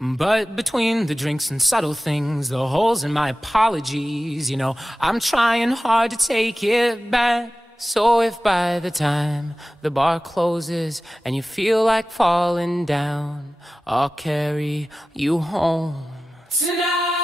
But between the drinks and subtle things, the holes in my apologies, you know, I'm trying hard to take it back. So if by the time the bar closes and you feel like falling down, I'll carry you home. Tonight,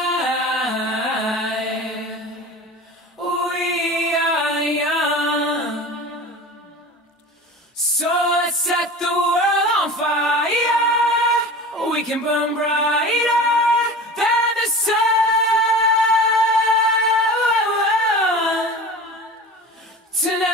can burn brighter than the sun. Tonight,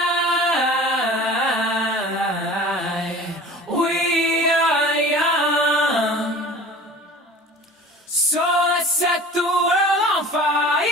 we are young. So let's set the world on fire.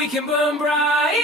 We can burn brighter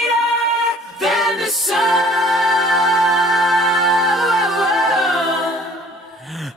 than the sun.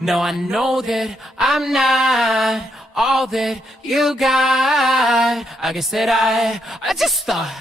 No, I know that I'm not all that you got. I guess that I, I just thought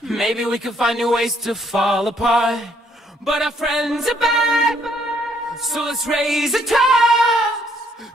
maybe we could find new ways to fall apart. But our friends are bad, so let's raise a toast.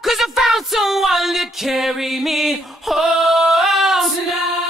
Cause I found someone to carry me home tonight.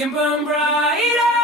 Can burn brighter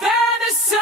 than the sun.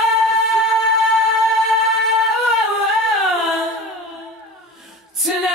Tonight,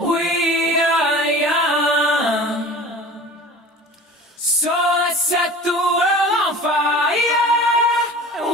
we are young. So let's set the world on fire.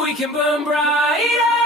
We can burn brighter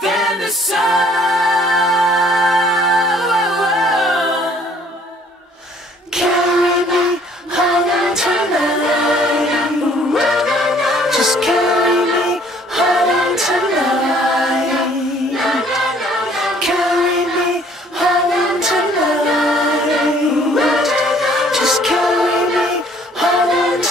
than the sun.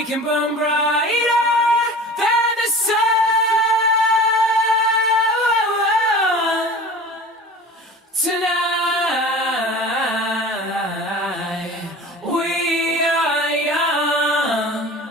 We can burn brighter than the sun. Tonight, we are young.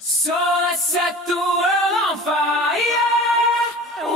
So let's set the world on fire.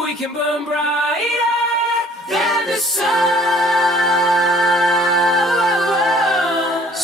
We can burn brighter than the sun.